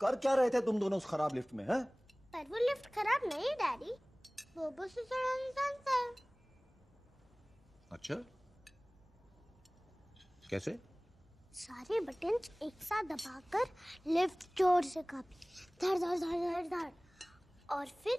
कर क्या रहे थे तुम दोनों उस खराब लिफ्ट में हैं? पर वो लिफ्ट खराब नहीं डैडी बोबो से चढ़ा इंसान था अच्छा। कैसे? सारे बटन्स एक साथ दबाकर लिफ्ट ज़ोर से कापी। धड़ धड़ धड़ धड़ धड़। और फिर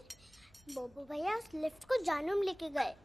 बोबो भैया उस लिफ्ट को जानूम लेके गए।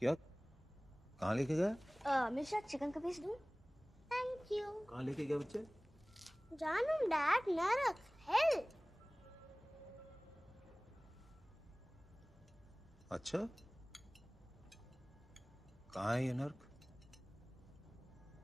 क्या? कहाँ लेके गया मिश्रा चिकन का पीस दूँ? थैंक यू कहाँ लेके गया बच्चे? जानूम डैड नरक हेल अच्छा? कहाँ है ये नर्क?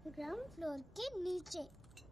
ग्राउंड फ्लोर के नीचे।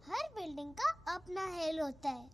हर बिल्डिंग का अपना हेल होता है।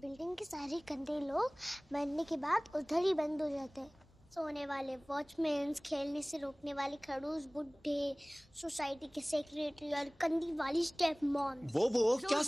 बिल्डिंग के सारे कंधे लोग मरने के बाद उधर ही बंद हो जाते हैं। सोने वाले वॉचमैन खेलने से रोकने वाले खड़ूस बुढ़े सोसाइटी के सेक्रेटरी और कंदी वाली स्टेप मॉम वो वो क्या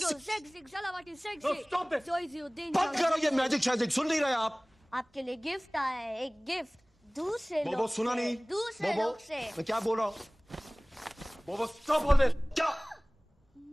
बंद करो ये मैजिक शैजिक सुन नहीं रहे आप। आपके लिए गिफ्ट आया है एक गिफ्ट दूसरे बोबो लोग सुना नहीं। दूसरे लोग से। मैं क्या बोल रहा हूँ? बोबो स्टॉप बोल दे। क्या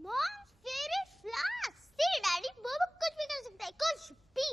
मॉम फेवरेट फ्लावर सी डैडी वो कुछ भी कर सकता है कुछ भी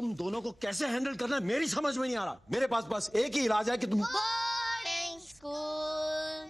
तुम दोनों को कैसे हैंडल करना है, मेरी समझ में नहीं आ रहा। मेरे पास बस एक ही इलाज है कि तुम स्कूल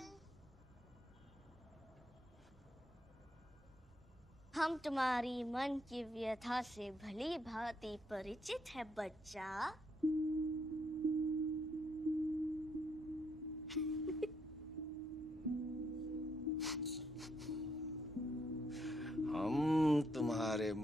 हम तुम्हारी मन की व्यथा से भली भांति परिचित है, बच्चा।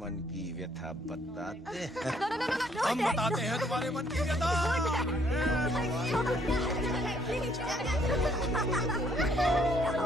मन की व्यथा बताते हैं हम बताते हैं तुम्हारे मन की व्यथा Oh,